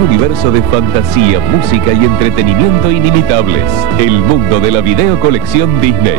universo de fantasía, música y entretenimiento inimitables. El mundo de la video colección Disney.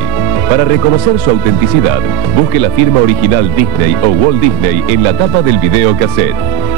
Para reconocer su autenticidad, busque la firma original Disney o Walt Disney en la tapa del video cassette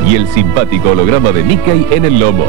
y el simpático holograma de Mickey en el lomo.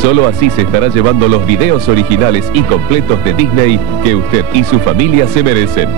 Solo así se estará llevando los videos originales y completos de Disney que usted y su familia se merecen.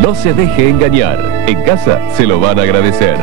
No se deje engañar. En casa se lo van a agradecer.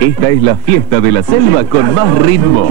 Esta es la fiesta de la selva con más ritmo.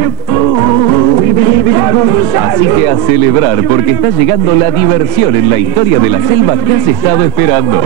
Así que a celebrar porque está llegando la diversión en la historia de la selva que has estado esperando.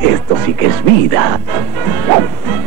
Esto sí que es vida.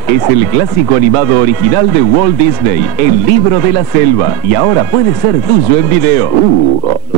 Es el clásico animado original de Walt Disney, El libro de la selva, y ahora puede ser tuyo en video. Uh,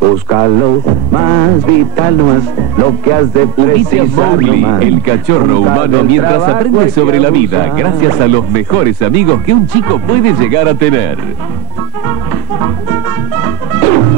búscalo, más vital no es lo que has de precisar nomás. el cachorro humano, mientras aprende sobre la vida, gracias a los mejores amigos que un chico puede llegar a tener.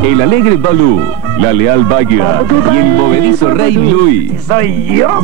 El alegre Baloo, la leal Bagheera y el movedizo Rey Louis. ¡Soy yo!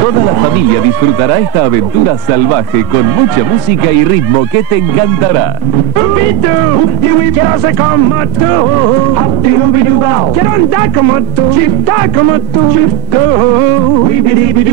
Toda la familia disfrutará esta aventura salvaje con mucha música y ritmo que te encantará. Quiero ser como tú. Quiero andar como tú. Chiftar como tú.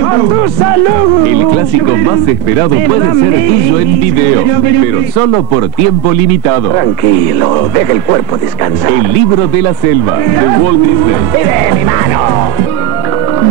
A tu salud. El clásico más esperado puede ser tuyo en video, pero solo por tiempo limitado. Tranquilo, deja el cuerpo descansar. El libro de la selva de Walt Disney. ¡Mire mi mano!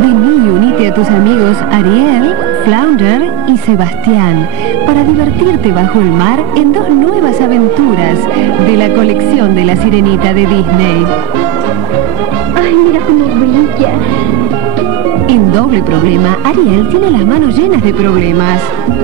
Vení y unite a tus amigos Ariel, Flounder y Sebastián para divertirte bajo el mar en dos nuevas aventuras de la colección de la sirenita de Disney. Ay, mira cómo brilla. Doble problema, Ariel tiene las manos llenas de problemas.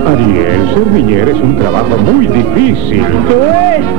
Ariel, ser niñera es un trabajo muy difícil.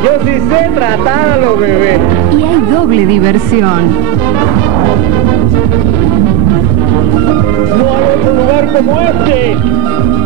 Yo sí sé tratarlo, bebé. Y hay doble diversión. No hay otro lugar como este.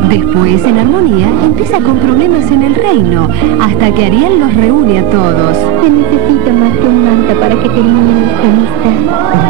Después, en armonía, empieza con problemas en el reino, hasta que Ariel los reúne a todos. Se necesita más que un manta para que termine nuestra amistad.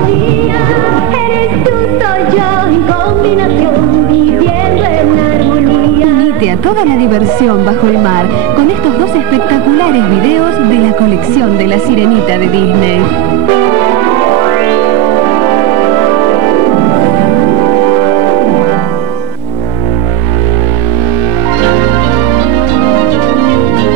A toda la diversión bajo el mar con estos dos espectaculares videos de la colección de la sirenita de Disney.